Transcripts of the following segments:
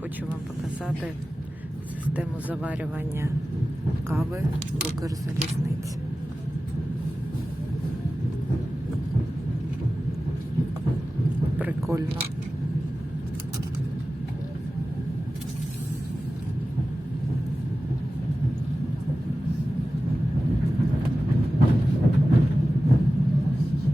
хочу вам показати систему заварювання кави в Укрзалізниці. Прикольно.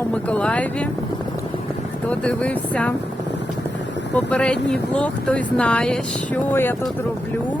У Миколаєві. Хто дивився попередній влог, той знає, що я тут роблю.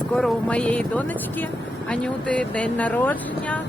Скоро у моєї донечки Анюти день народження.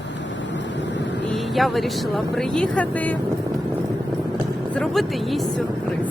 І я вирішила приїхати, зробити їй сюрприз.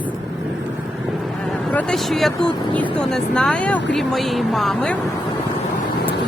Е, Про те, що я тут ніхто не знає, окрім моєї мами.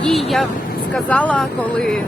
Їй я сказала, коли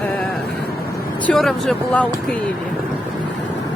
е, вчора вже була у Києві.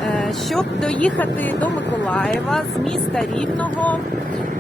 Е, Щоб доїхати до Миколаєва з міста Рівного,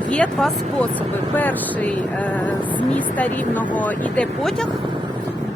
є два способи. Перший е, з міста Рівного йде потяг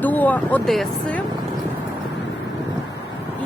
до Одеси.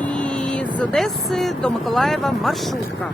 І з Одеси до Миколаєва маршрутка.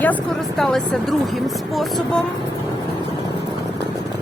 Я скористалася другим способом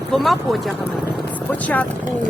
двома потягами. Спочатку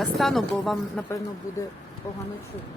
я стану, бо вам, напевно, буде погано чутно.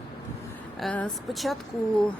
Е, Спочатку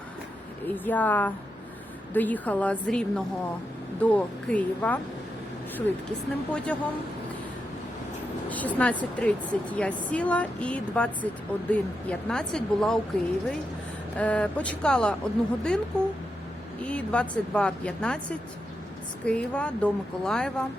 я доїхала з Рівного до Києва швидкісним потягом. 16.30 я сіла і 21.15 була у Києві. Е, Почекала одну годинку і 22.15 з Києва до Миколаєва.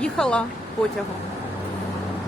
Їхала потягом.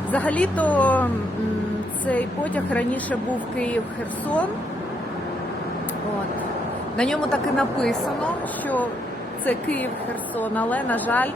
Взагалі-то цей потяг раніше був Київ-Херсон. От. На ньому так і написано, що це Київ-Херсон, але, на жаль,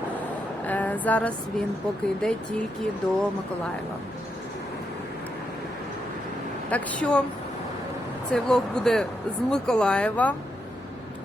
е, зараз він поки йде тільки до Миколаєва. Так що цей влог буде з Миколаєва,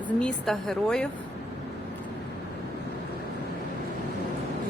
з міста героїв.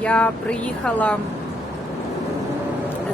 Я приїхала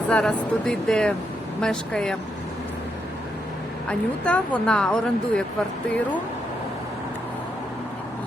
зараз туди, де мешкає Анюта. Вона орендує квартиру.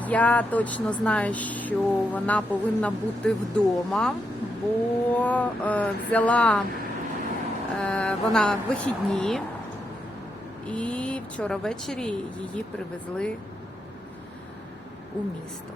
Я точно знаю, що вона повинна бути вдома, бо е, взяла е, вона вихідні, і вчора ввечері її привезли у місто.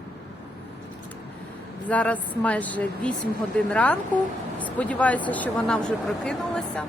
Зараз майже 8 годин ранку. Сподіваюся, що вона вже прокинулася.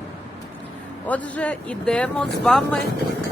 Отже, ідемо з вами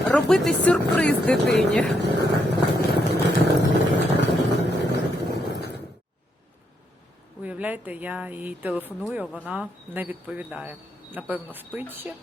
робити сюрприз дитині. Уявляєте, я їй телефоную, вона не відповідає. Напевно, спить ще.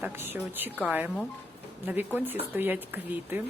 Так що чекаємо. На віконці стоять квіти.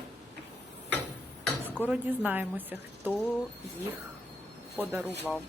Скоро дізнаємося, хто їх подарував.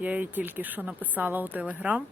Я їй тільки що написала у Телеграм.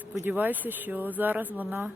Сподіваюся, що зараз вона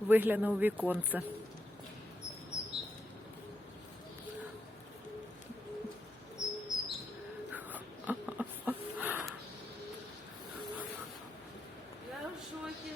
вигляне у віконце. Я в шоке.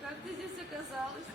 Как ты здесь оказалась?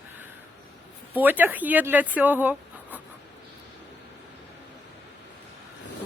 Потяг є для цього.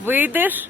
Вийдеш?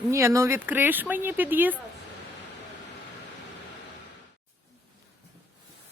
Ні, ну відкриєш мені під'їзд.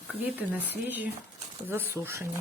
Квіти не свіжі, засушені.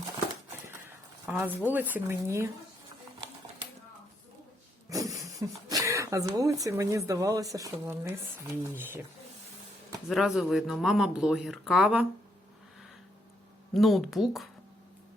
А з вулиці мені. А з вулиці мені здавалося, що вони свіжі. Зразу видно, мама блогер, кава, ноутбук.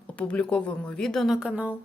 Опубліковуємо відео на канал.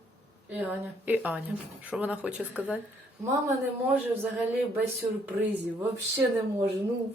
И Аня. І Аня. Що вона хоче сказати? Мама не може взагалі без сюрпризів. Вообще не може. Ну.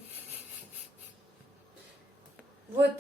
Вот,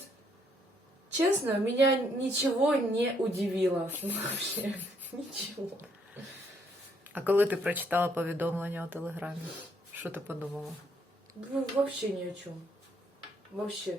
честно, меня ничего не удивило. Вообще. Ничего. А коли ти прочитала повідомлення у телеграмі, що ти подумала? Ну, вообще ни о чем. Вообще.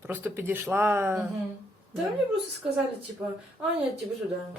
Просто підійшла. Мгм. Да, Да. мне просто сказали, типа, Аня, тебе туда.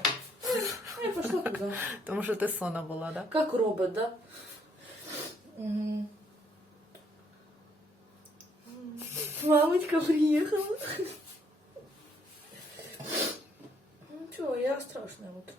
А Я пошла туда. Тому що ти сона була, да? Как робот, да? Мамочка приехала. Ну что, я страшная вот.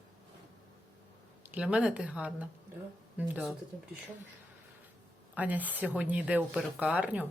Для мене ти гарна. Да? Да. С вот этим прищем. Аня сьогодні йде у перукарню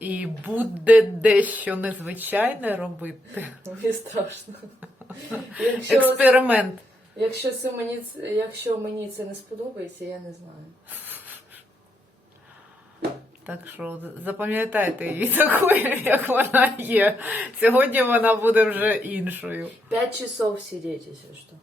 і буде дещо незвичайне робити. Мені страшно. Якщо, Експеримент. якщо, це мені, якщо мені це не сподобається, я не знаю. Так що запам'ятайте її такою, як вона є. Сьогодні вона буде вже іншою. Пять часов сидеть, если что.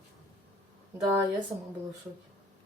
Да, я сама была в.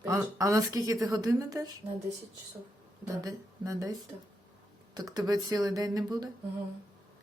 Пять А, ч- а на скільки ти годин йдеш? На 10 часов. На, де, на 10? Так. Так тебе цілий день не буде? Угу.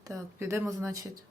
Так, підемо, значить,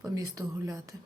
по місту гуляти.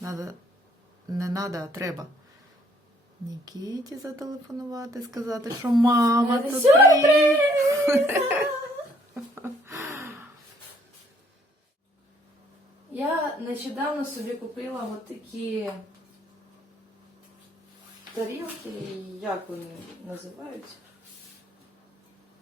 Надо, не надо, а треба. Нікіті зателефонувати, сказати, що мама Надо тут приїхала. Я нещодавно собі купила от такі тарілки, як вони називаються.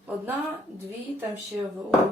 Одна, дві, там ще в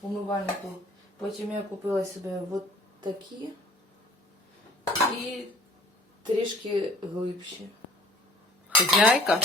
умивальнику. Потім я купила собі от такі і трішки глибші. Хазяйка?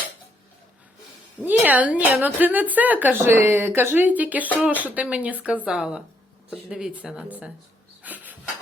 Ні, ні, ну ти не це кажи. Кажи тільки що, що ти мені сказала. Подивіться на це.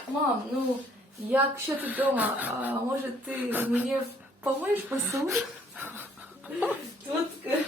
Мам, ну якщо ти вдома, а може ти мені помиєш посуду? Тут е,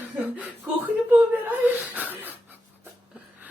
кухню поубираешь?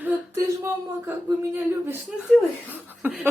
Ну ты ж, мама, как бы меня любишь. Ну сделай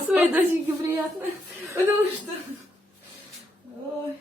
своей доченьке приятно. Потому что... Ой.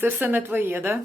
Це все не твоє, да?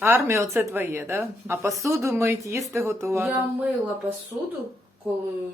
Армія оце твоє, да? А посуду мить, їсти готувати. Я мила посуду, коли.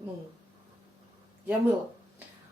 Ну, я мила.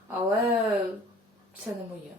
Але це не моє.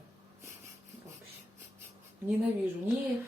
Ненавижу. Ні.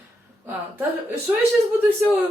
А, та, що я зараз буду все,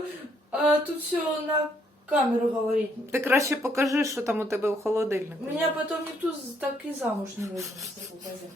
а, тут все на камеру говорити? Ти краще покажи, що там у тебе у холодильнику. Меня потом никто з- так и замуж не позиции.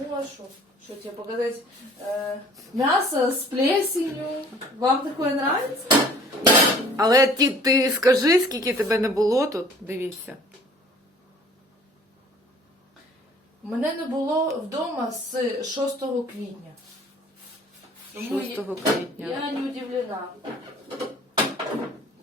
Ну а что? Что тебе показать? Э, мясо с плесенью. Вам такое нравится? Але ті, ти скажи, скільки тебе не було тут, дивіться. Мене не було вдома з 6 квітня. Тому 6 квітня. Я не удивлена.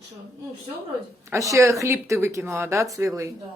Що, ну все вроде? А ще хліб ти викинула, да, цвілий? Да.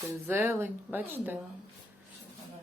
Це зелень, Ну, бачите? да. Всё, вона.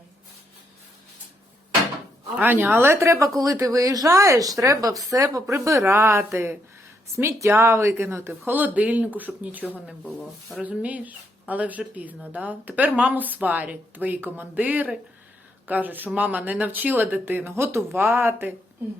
А Аня, але треба, коли ти виїжджаєш, треба все поприбирати, сміття викинути, в холодильнику, щоб нічого не було. Розумієш? Але вже пізно, да? Тепер маму сварять твої командири. Кажуть, що мама не навчила дитину готувати. Мгм.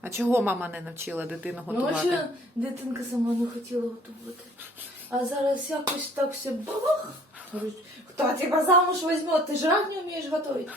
А чого мама не навчила дитину Ну, готувати? дитинка сама не хотіла готувати. А зараз якось так все бабах. Хто тебе замуж візьме? Ти ж рак не вмієш готувати.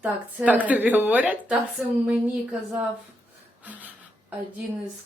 Так, це, Так тобі говорять? так це мені казав один із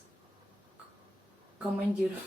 командирів.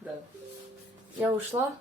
Да. Я ушла,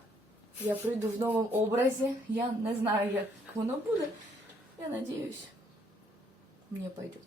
я прийду в новому образі. Я не знаю, як воно буде. Я надіюсь, мені пойдет.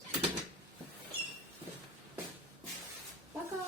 Пока.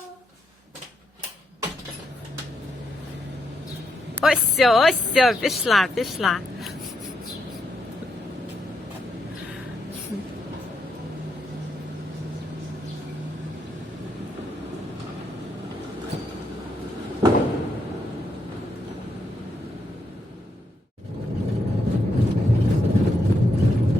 Ось, все, ось, все, пішла, пішла.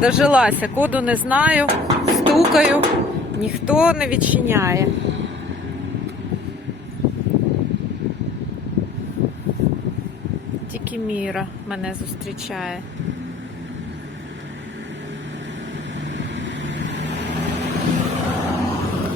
Дожилася, коду не знаю, стукаю, ніхто не відчиняє. Тільки Міра мене зустрічає.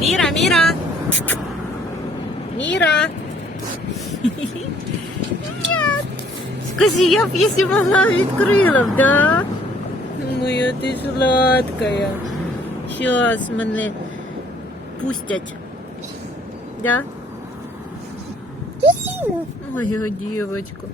Міра, Міра! Міра! Скажи, я б, если могла, відкрила б, да? Ти сладкая. Сейчас мене пустять. Да? Мою девочку.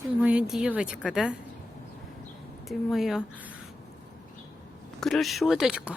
Ты моя девочка, да? Ты моя красоточка.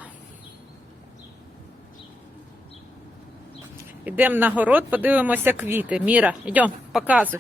Йдемо на город, подивимося квіти. Міра, йдемо, показуй.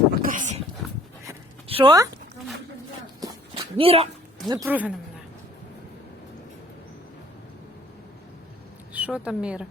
Показуй. Що? Міра, не прыгай на мене. Що там, Міра?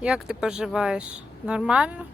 Як ти поживаєш? Нормально?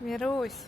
Мірусь.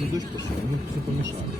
Мне еще дождь пошел, мы все помешали.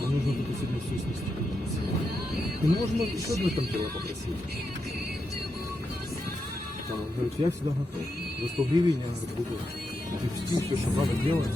Нам нужно тут сегодня все снести. И можно еще одно там дело попросить. Там, он говорит, я всегда готов. За 100 гривен я говорит, буду вести все, что надо делать.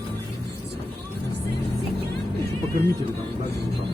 Еще покормить или там дать ему там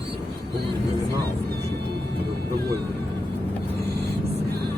полный вина, он говорит, довольный.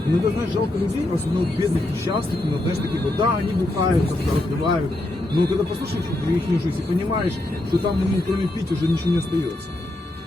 Иногда, знаешь, жалко людей, особенно вот бедных, несчастных, иногда, знаешь, такие вот, да, они бухают, там, разбивают. Но когда послушаешь их жизнь и понимаешь, что там ему кроме пить уже ничего не остается.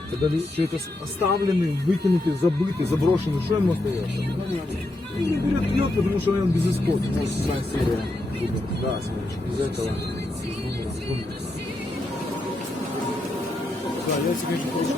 Когда ли- человек ос- оставленный, выкинутый, забытый, заброшенный, что ему остается? Ну, не берет, пьет, потому что он безысходный. Может, седьмая серия. Умер. Да, смотришь, из этого. Из умера. Умер. Да, я себе еще получил.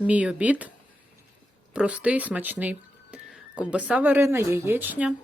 Мій обід простий, смачний. Ковбаса варена, яєчня,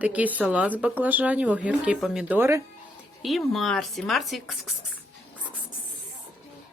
такий салат з баклажанів, огірки і помідори. І Марсі. Марсі кс-кс-кс. кс-кс-кс.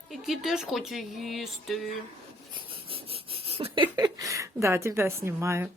Який теж хоче їсти. Да, тебя снимаю.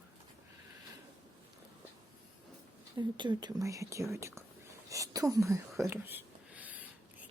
Тетя моя девочка. Что, моя хорошая?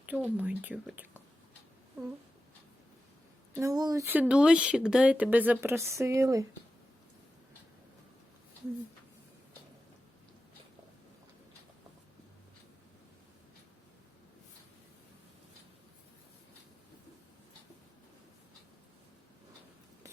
Что, моя девочка? На вулиці дощик, да, і тебе запросили. М.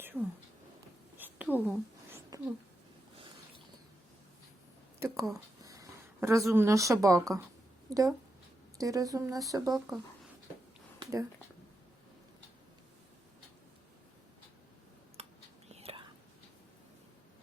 Що? Що? Що? Така розумна собака. Да? Ти розумна собака? Да. Міра.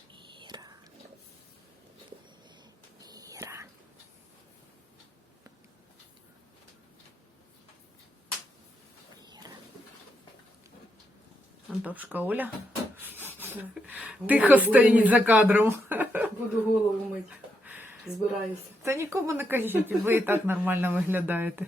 Міра. Тихо стоїть за кадром. Буду голову мити. Збираюся. Та нікому не кажіть, ви і так нормально виглядаєте.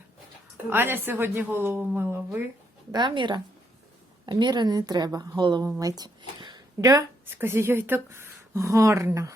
Аня сьогодні голову мила. Ви? Да, Міра? А Міра не треба голову мити. Да? Скажи, я так гарно.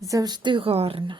Завжди гарно.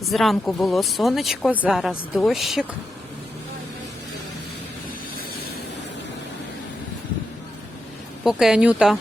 Зранку було сонечко, зараз дощик. Поки Анюта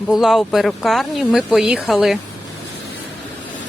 була у перукарні, ми поїхали,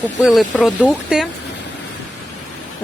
купили продукти.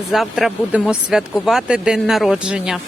Завтра будемо святкувати день народження.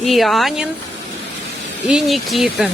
І Анін, і Нікітин.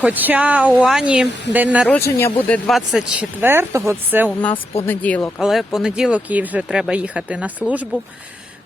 Хоча у Ані день народження буде 24-го, це у нас понеділок, але понеділок їй вже треба їхати на службу.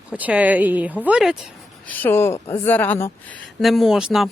Хоча і говорять, що зарано не можна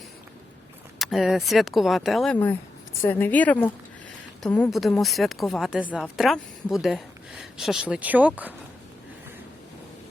святкувати, але ми в це не віримо. Тому будемо святкувати завтра. Буде шашличок.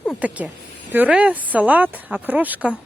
Ну, таке. Пюре, салат, окрошка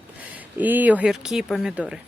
і огірки і помідори.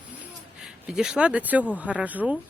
Підійшла до цього гаражу.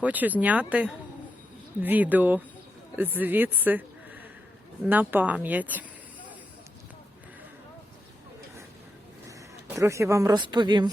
Хочу зняти відео звідси на пам'ять. Трохи вам розповім,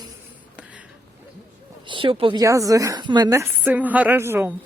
що пов'язує мене з цим гаражом.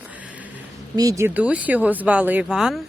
Мій дідусь, його звали Іван,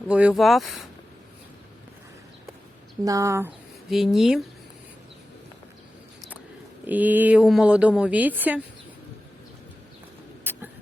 воював на війні і у молодому віці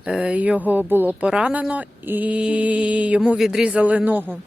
е, його було поранено і йому відрізали ногу.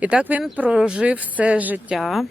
І так він прожив все життя.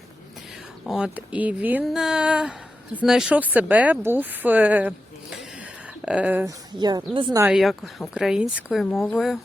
От, і він е, знайшов себе, був, е, е, я не знаю, як українською мовою.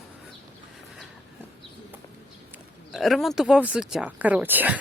Ремонтував взуття, коротше.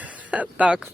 Так.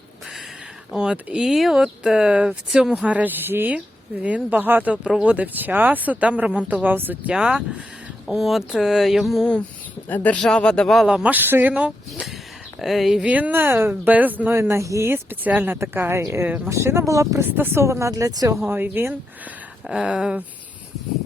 От, і от е, в цьому гаражі він багато проводив часу, там ремонтував взуття. От, е, йому держава давала машину. Е, І він е, без одної ноги, спеціальна така е, машина була пристосована для цього, і він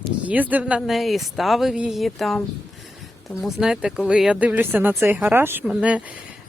їздив на неї, ставив її там. Тому, знаєте, коли я дивлюся на цей гараж, мене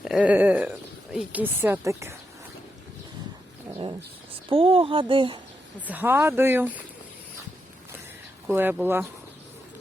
е, якісь так, е, спогади, згадую, коли я була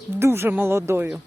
дуже молодою.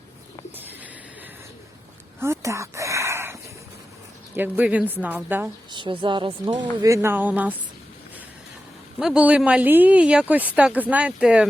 Отак. Якби він знав, да, що зараз знову війна у нас. Ми були малі, якось так, знаєте,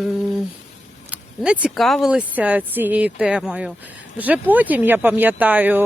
не цікавилися цією темою. Вже потім, я пам'ятаю,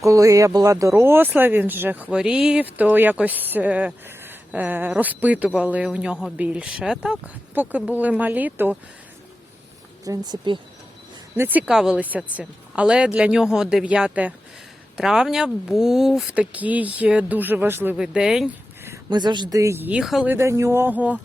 коли я була доросла, він вже хворів, то якось е, е, розпитували у нього більше. Так, поки були малі, то, в принципі, не цікавилися цим. Але для нього 9 травня був такий дуже важливий день. Ми завжди їхали до нього,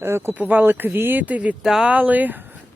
е, купували квіти, вітали.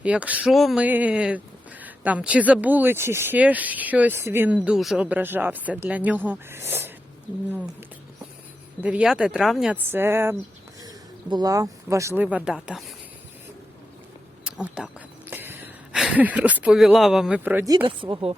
Якщо ми там чи забули, чи ще щось, він дуже ображався. Для нього ну, 9 травня це була важлива дата. Отак. Розповіла вам і про діда свого.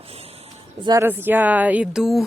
Зараз я йду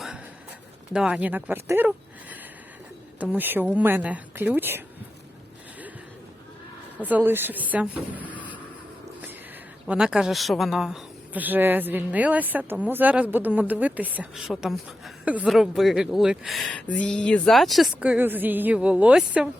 до Ані на квартиру, тому що у мене ключ залишився. Вона каже, що вона вже звільнилася, тому зараз будемо дивитися, що там зробили з її зачіскою, з її волоссям.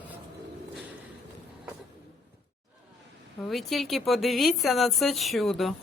Ви тільки подивіться на це чудо.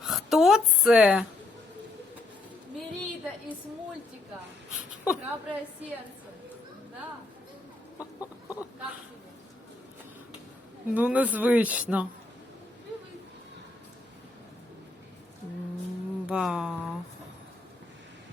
Хто це? Мерида из мультика. Храброе сердце. Да. Тебе? Ну, незвично. Ба.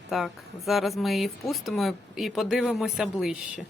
Так, зараз ми її впустимо і подивимося ближче.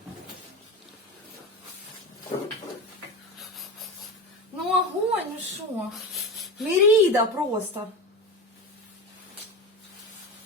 Мерида просто.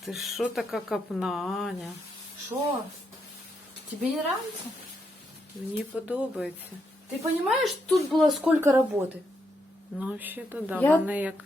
Ти що така капна, Аня? Шо? Тебе не нравится? Мені подобається. Ты понимаешь, тут было сколько работы? Ну, взагалі-то да, Я- вони як.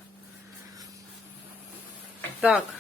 Так,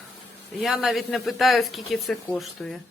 я навіть не питаю, скільки це коштує.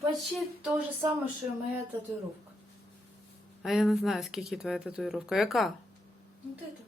Почти то же самое, что и моя татуировка. А я не знаю, скільки твоя татуїровка. Яка? Вот это.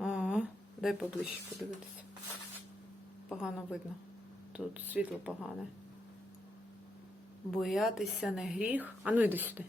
Ага, дай поближче подивитися. Погано видно. Тут світло погане. Боятися не гріх. А ну йди сюди.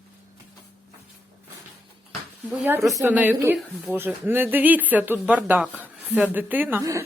Боятися Просто на на ютуб. гріх. Боже, не дивіться, тут бардак. Ця дитина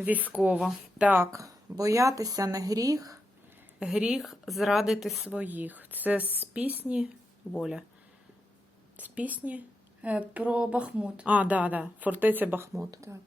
військова. Так, боятися не гріх, гріх зрадити своїх. Це з пісні воля. З пісні? Е, Про Бахмут. А, да, да. Фортеця Бахмут. Так.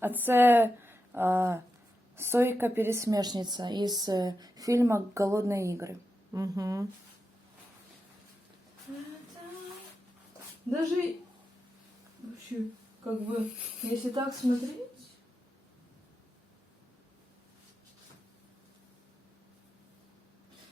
А це е, Сойка пересмешниця із е, фільму Голодні ігри. Угу. Даже вообще, как бы, если так смотреть.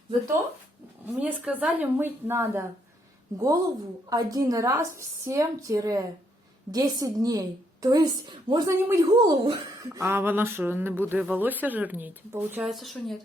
Зато мне сказали мыть надо голову один раз в 7-10 дней. То есть можно не мыть голову. А вона що, не буде волосся жирніть? Получается, что нет.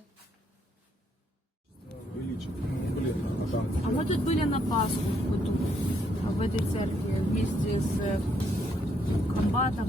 А А мы тут были на Пасху, вот тут, в этой церкви, вместе с комбатом.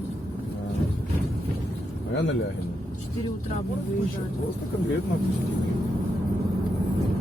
А я на Лягина. В 4 утра мы выезжали. Просто конкретно опустили.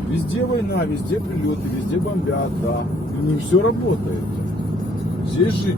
Везде война, везде прилеты, везде бомбят, да. Не все работает. Здесь же,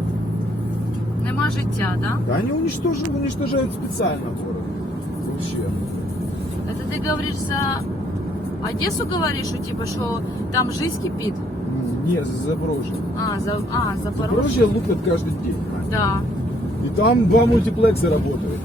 Нема життя, да? да, они уничтожают, уничтожают специально город. Вообще. Это ты говоришь за Одессу говоришь, что типа, что там жизнь кипит? Не, Запорожье. А, за, а, Запорожье. Запорожье лупят каждый день. Да. И там два мультиплекса работают.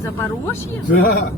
Запорожье? Да.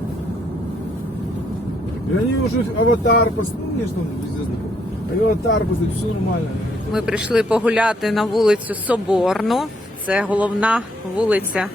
И они уже аватар поставили, ну, мне что аватар поставили, все нормально. Ми прийшли погуляти на вулицю Соборну. Це головна вулиця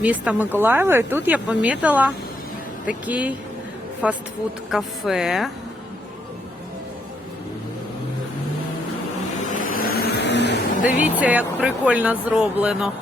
міста Миколаєва. І тут я помітила такий фастфуд-кафе. Дивіться, як прикольно зроблено.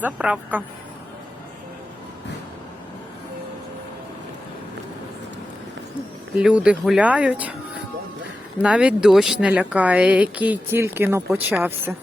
Заправка. Люди гуляють. Навіть дощ не лякає, який тільки но почався.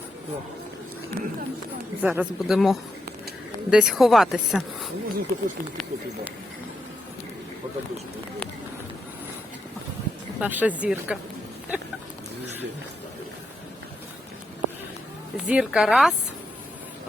Зараз будемо десь ховатися. Наша зірка. Зірка раз.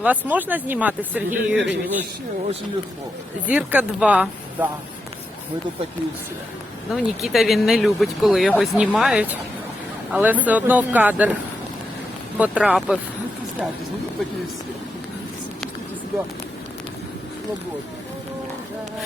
Вас можна знімати, Сергій Юрійович? Легко. Зірка два. Да. Мы тут такие все. Ну, Нікіта він не любить, коли його знімають, але все одно в кадр потрапив.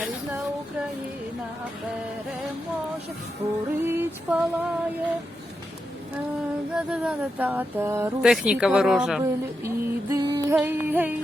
Рідна Україна переможе, горить, палає. Техніка ворожа. Іди, гей, гей.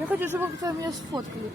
Я хочу, чтобы кто меня сфоткали.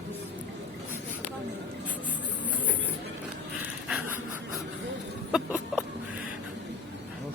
Ну,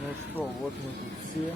ну что, вот мы тут все.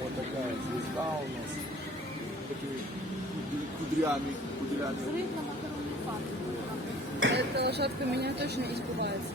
Вот такая звезда у нас. Такие кудрями, кудрями. Эта лошадка меня точно испугается.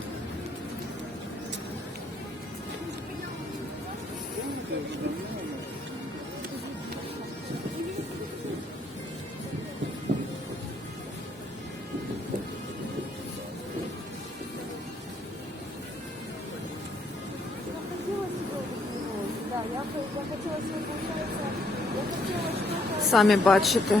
Самі бачите.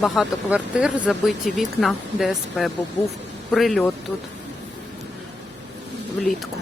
Багато квартир, забиті вікна ДСП, бо був прильот тут влітку.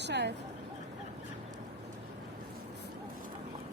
Мешает.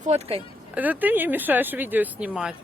Фоткай. Это ты мне мешаешь видео снимать.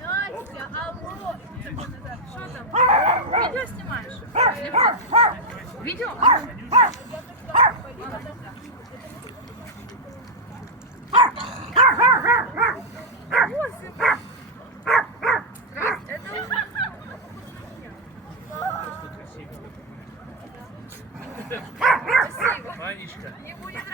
Настя, алло! Что там? Видео снимаешь? Видео?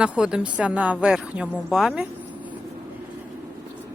Знаходимося на верхньому бамі.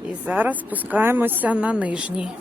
І зараз спускаємося на нижній.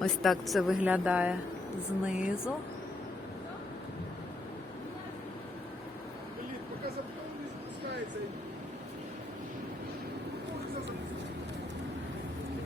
Ось так це виглядає знизу.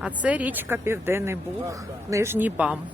А це річка Південний Буг, Нижній Бам.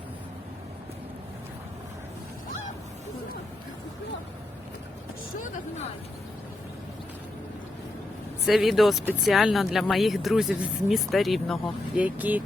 Це відео спеціально для моїх друзів з міста Рівного, які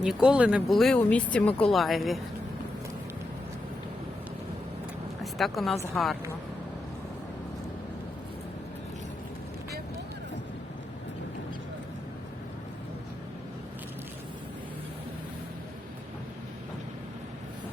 ніколи не були у місті Миколаєві. Ось так у нас гарно.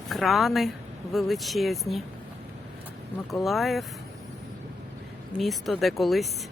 Крани величезні. Миколаїв, місто, де колись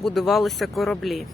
будувалися кораблі.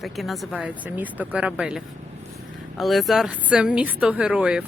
Так і називається місто корабелів. Але зараз це місто героїв.